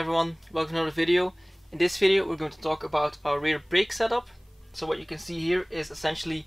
Hi everyone, welcome to another video. In this video we're going to talk about our rear brake setup. So what you can see here is essentially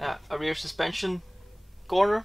uh, a rear suspension corner.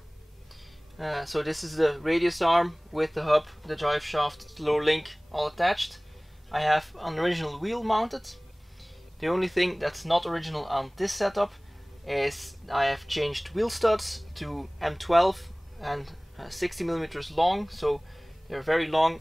Uh, so this is the radius arm with the hub, the drive shaft, the lower link all attached. I have an original wheel mounted. The only thing that's not original on this setup is I have changed wheel studs to M12 and uh, 60 millimeters long so they're very long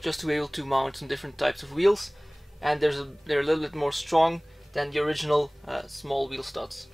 just to be able to mount some different types of wheels and there's a, they're a little bit more strong than the original uh, small wheel studs.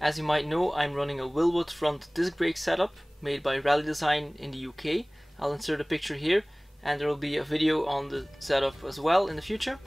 As you might know I'm running a Wilwood front disc brake setup made by Rally Design in the UK. I'll insert a picture here and there will be a video on the setup as well in the future.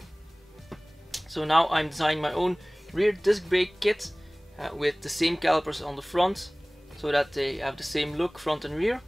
So now I'm designing my own rear disc brake kit uh, with the same calipers on the front so that they have the same look front and rear.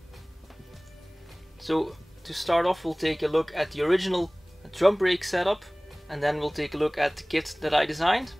So to start off we'll take a look at the original drum brake setup and then we'll take a look at the kit that I designed.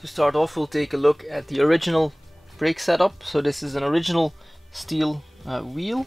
To start off we'll take a look at the original brake setup. So this is an original steel uh, wheel.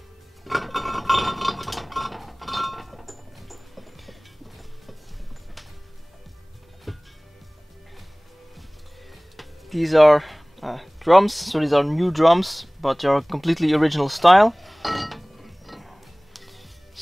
These are uh, drums, so these are new drums, but they are completely original style.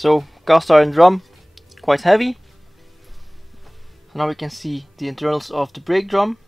So cast iron drum, quite heavy. So now we can see the internals of the brake drum.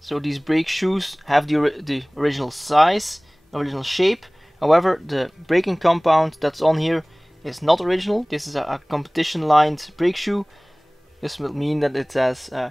So these brake shoes have the, the original size, original shape. However, the braking compound that's on here is not original. This is a, a competition lined brake shoe. This will mean that it has uh,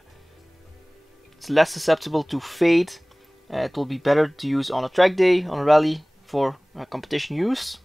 it's less susceptible to fade uh, it will be better to use on a track day, on a rally for uh, competition use.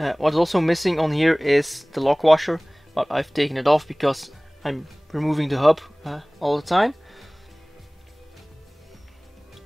Uh, what's also missing on here is the lock washer, but I've taken it off because I'm removing the hub uh, all the time.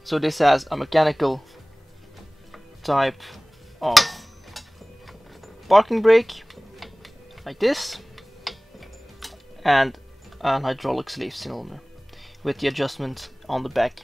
So this has a mechanical type of parking brake, like this, and an hydraulic slave cylinder with the adjustment on the back.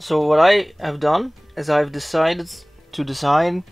So what I have done is I've decided to design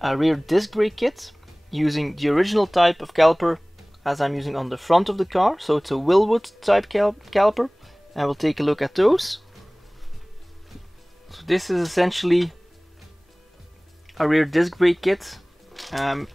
a rear disc brake kit using the original type of caliper as I'm using on the front of the car. So it's a Wilwood type cal caliper. I will take a look at those. So this is essentially a rear disc brake kit. Um,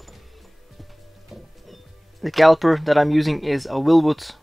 the caliper that I'm using is a Wilwood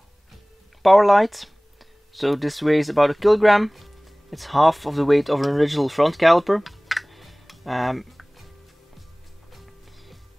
Powerlite. So this weighs about a kilogram. It's half of the weight of an original front caliper. Um,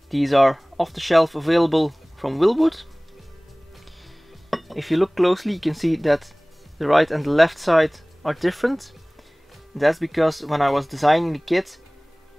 these are off the shelf available from Wilwood. If you look closely you can see that the right and the left side are different. That's because when I was designing the kit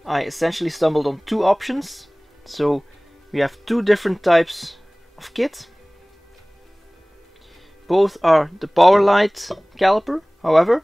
I essentially stumbled on two options. So we have two different types of kit. Both are the Powerlite caliper, however,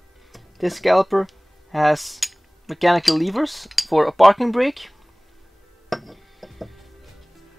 this caliper has mechanical levers for a parking brake.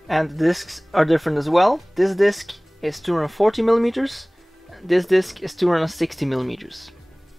And the discs are different as well. This disc is 240 millimeters. This disc is 260 millimeters.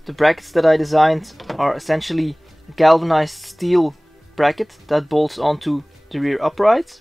The brackets that I designed are essentially a galvanized steel bracket that bolts onto the rear upright.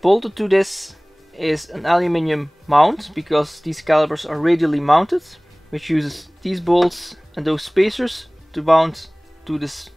Bolted to this is an aluminium mount because these calipers are radially mounted which uses these bolts and those spacers to mount to this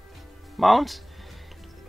mount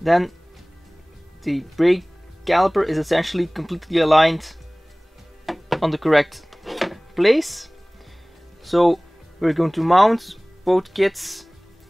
then the brake caliper is essentially completely aligned on the correct place. So we're going to mount both kits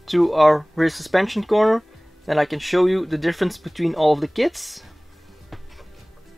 to our rear suspension corner. Then I can show you the difference between all of the kits.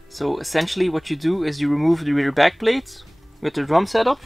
So essentially what you do is you remove the rear back plate with the drum setup.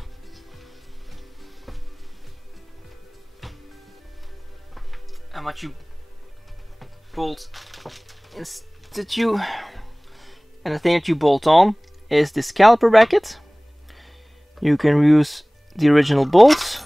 And what you bolt in situ and the thing that you bolt on is this caliper bracket. You can use the original bolts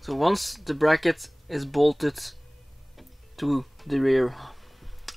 So once the bracket is bolted to the rear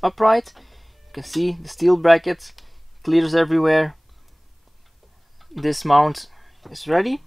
upright. You can see the steel bracket clears everywhere. This mount is ready.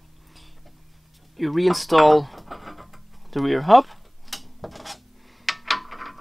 you reinstall the rear hub.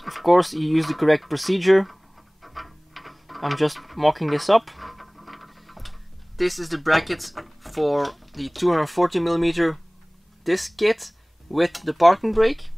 Of course, you use the correct procedure. I'm just mocking this up. This is the bracket for the 240 millimeter disc kit with the parking brake.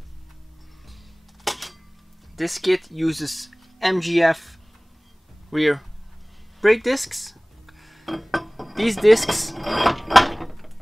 This kit uses MGF rear brake discs. These discs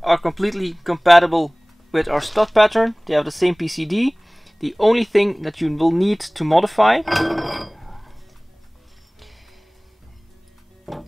are completely compatible with our stud pattern. They have the same PCD. The only thing that you will need to modify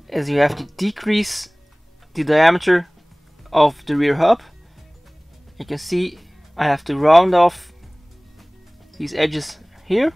is you have to decrease the diameter of the rear hub. You can see I have to round off these edges here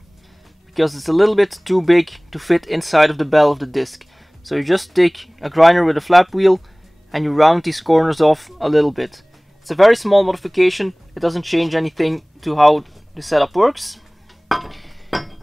because it's a little bit too big to fit inside of the bell of the disc. So you just take a grinder with a flap wheel and you round these corners off a little bit. It's a very small modification, it doesn't change anything to how the setup works.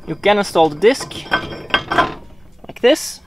You can install the disc like this.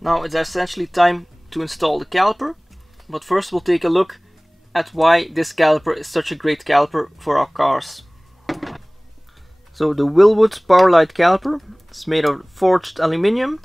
Now it's essentially time to install the caliper, but first we'll take a look at why this caliper is such a great caliper for our cars. So the Wilwood Powerlite caliper is made of forged aluminium.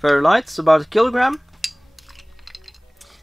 It's very light, it's about a kilogram.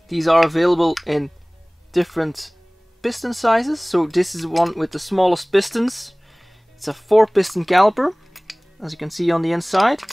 These are available in different piston sizes. So this is one with the smallest pistons. It's a four piston caliper, as you can see on the inside.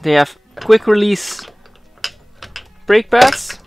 They have quick release brake pads.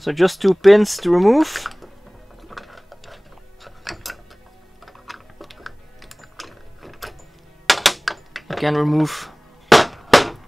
So just two pins to remove. You can remove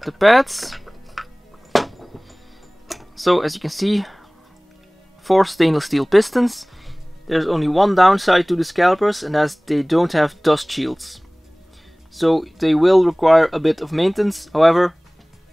the pads. So as you can see, four stainless steel pistons. There's only one downside to these calipers and that's they don't have dust shields. So they will require a bit of maintenance. However,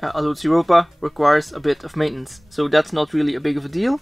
uh, a Lotus Europa requires a bit of maintenance. So that's not really a big of a deal.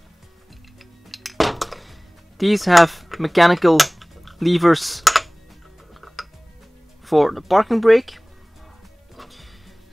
These have mechanical levers for the parking brake.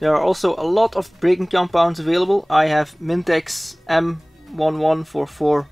There are also a lot of braking compounds available. I have Mintex M1144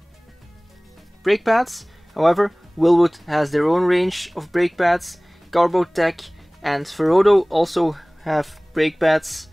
brake pads. However, Wilwood has their own range of brake pads. Carbotech and Ferodo also have brake pads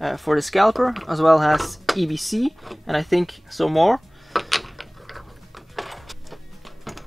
uh, for this caliper, as well as EBC, and I think some more.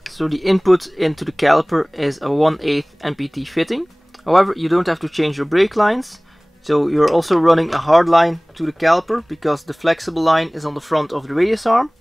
So the input into the caliper is a 1 8 NPT fitting. However, you don't have to change your brake lines. So you're also running a hard line to the caliper because the flexible line is on the front of the radius arm.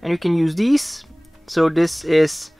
And you can use these. So this is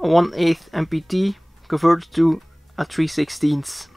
a 1 8 NPT converted to a 3 16th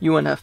UNF.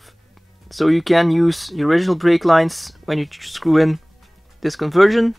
So you can use your original brake lines when you screw in this conversion.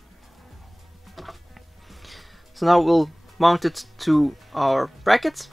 So now we'll mount it to our bracket.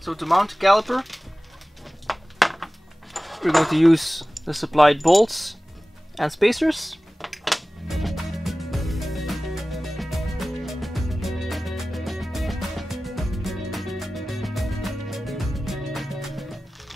So to mount the caliper, we're going to use the supplied bolts and spacers.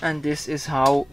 and this is how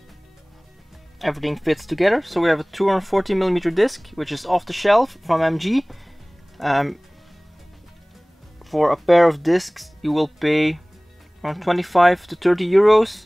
everything fits together. So we have a 240 millimeter disc, which is off the shelf from MG. Um, for a pair of discs, you will pay around 25 to 30 euros.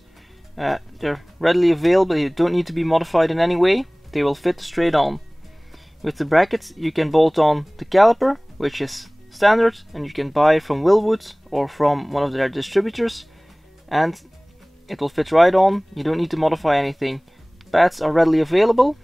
Uh, they're readily available, you don't need to be modified in any way. They will fit straight on. With the brackets, you can bolt on the caliper, which is standard, and you can buy from Wilwood or from one of their distributors. And it will fit right on, you don't need to modify anything. Pads are readily available.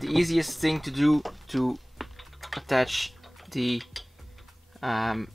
The easiest thing to do to attach the um,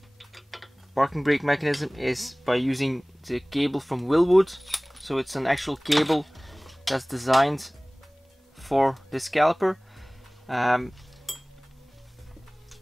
parking brake mechanism is by using the cable from Wilwood. So it's an actual cable that's designed for this caliper. Um,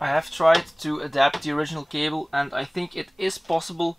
I have tried to adapt the original cable and I think it is possible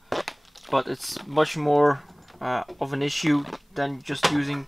but it's much more uh, of an issue than just using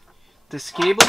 this cable.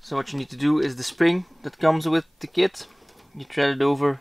So what you need to do is the spring that comes with the kit, you thread it over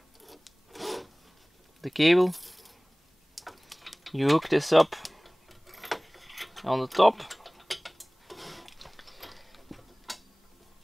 the cable, you hook this up on the top.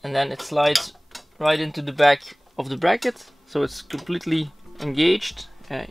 And then it slides right into the back of the bracket. So it's completely engaged. Uh,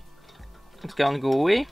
it can't go away.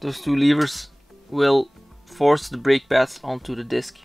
Those two levers will force the brake pads onto the disc.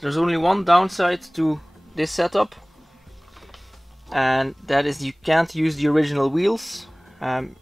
There's only one downside to this setup and that is you can't use the original wheels um,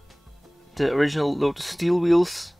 the original Lotus steel wheels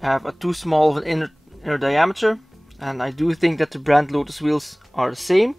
have a too small of an inner, inner diameter and I do think that the brand Lotus wheels are the same.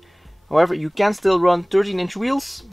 However you can still run 13 inch wheels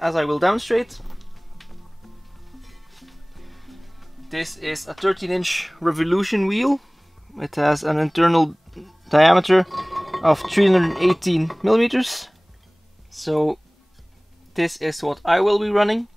as I will demonstrate. This is a 13 inch revolution wheel. It has an internal diameter of 318 millimeters. So this is what I will be running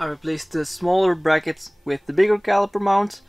I replaced the smaller brackets with the bigger caliper mount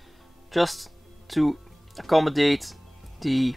just to accommodate the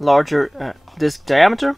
larger uh, disc diameter.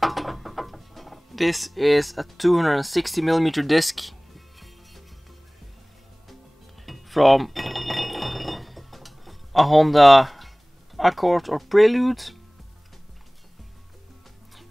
This is a 260 millimeter disc from a Honda Accord or Prelude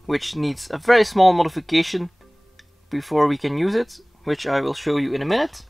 which needs a very small modification before we can use it which I will show you in a minute.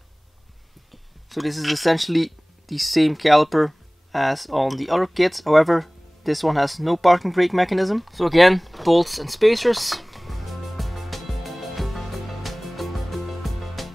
So this is essentially the same caliper as on the other kit, however this one has no parking brake mechanism. So again, bolts and spacers.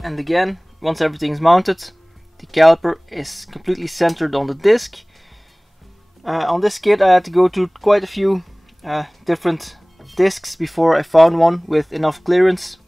And again, once everything is mounted, the caliper is completely centered on the disc. Uh, on this kit I had to go to quite a few uh, different discs before I found one with enough clearance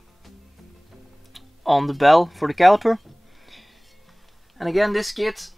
on the bell for the caliper. And again, this kit,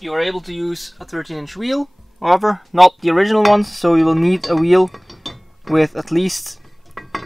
you are able to use a 13 inch wheel, however, not the original one, so you will need a wheel with at least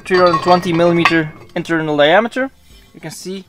320 millimeter internal diameter. You can see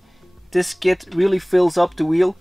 this kit really fills up the wheel.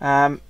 Um,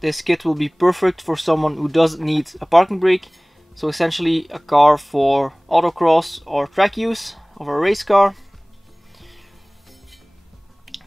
this kit will be perfect for someone who doesn't need a parking brake. So essentially a car for autocross or track use of a race car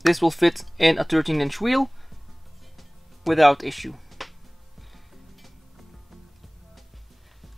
this will fit in a 13 inch wheel without issue.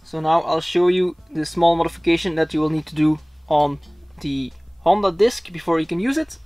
So now I'll show you the small modification that you will need to do on the Honda disc before you can use it.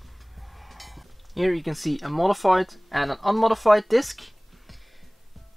Here you can see a modified and an unmodified disc.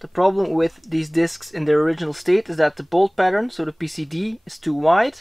The problem with these discs in their original state is that the bolt pattern, so the PCD, is too wide.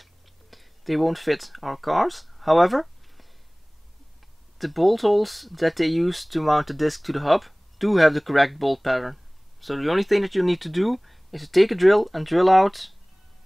They won't fit our cars. However, the bolt holes that they use to mount the disc to the hub do have the correct bolt pattern. So the only thing that you need to do is to take a drill and drill out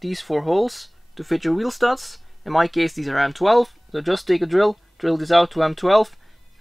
these four holes to fit your wheel studs. In my case these are M12, so just take a drill, drill this out to M12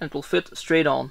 and it will fit straight on.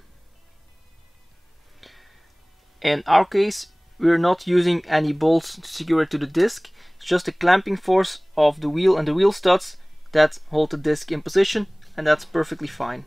In our case we're not using any bolts to secure it to the disc, it's just the clamping force of the wheel and the wheel studs that hold the disc in position and that's perfectly fine.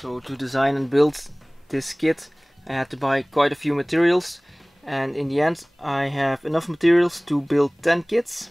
So to design and build this kit I had to buy quite a few materials and in the end I have enough materials to build 10 kits.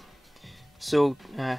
So uh,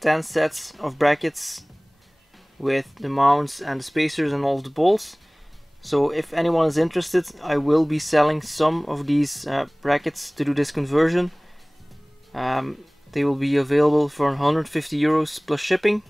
10 sets of brackets with the mounts and the spacers and all the bolts. So if anyone is interested I will be selling some of these uh, brackets to do this conversion. Um, they will be available for 150 euros plus shipping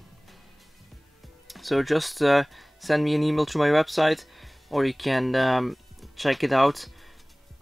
so just uh, send me an email to my website or you can um, check it out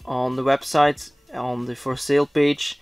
on the website on the for sale page.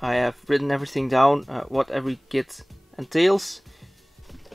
I have written everything down uh, what every kit entails.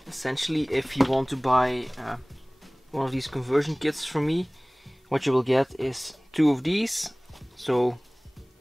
Essentially if you want to buy uh, one of these conversion kits from me what you will get is two of these. So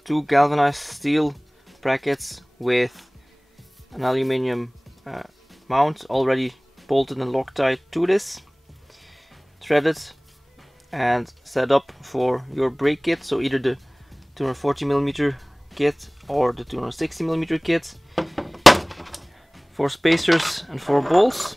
two galvanized steel brackets with an aluminium uh, mount already bolted and Loctite to this, threaded and set up for your brake kit. So either the 240 millimeter kit or the 260 millimeter kit. Four spacers and four bolts.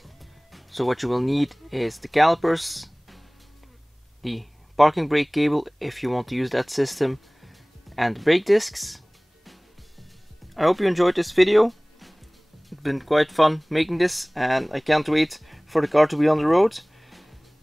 So what you will need is the calipers, the parking brake cable if you want to use that system, and brake discs. I hope you enjoyed this video. It's been quite fun making this and I can't wait for the car to be on the road.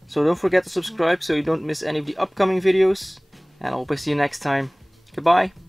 So don't forget to subscribe so you don't miss any of the upcoming videos. And I hope I see you next time. Goodbye.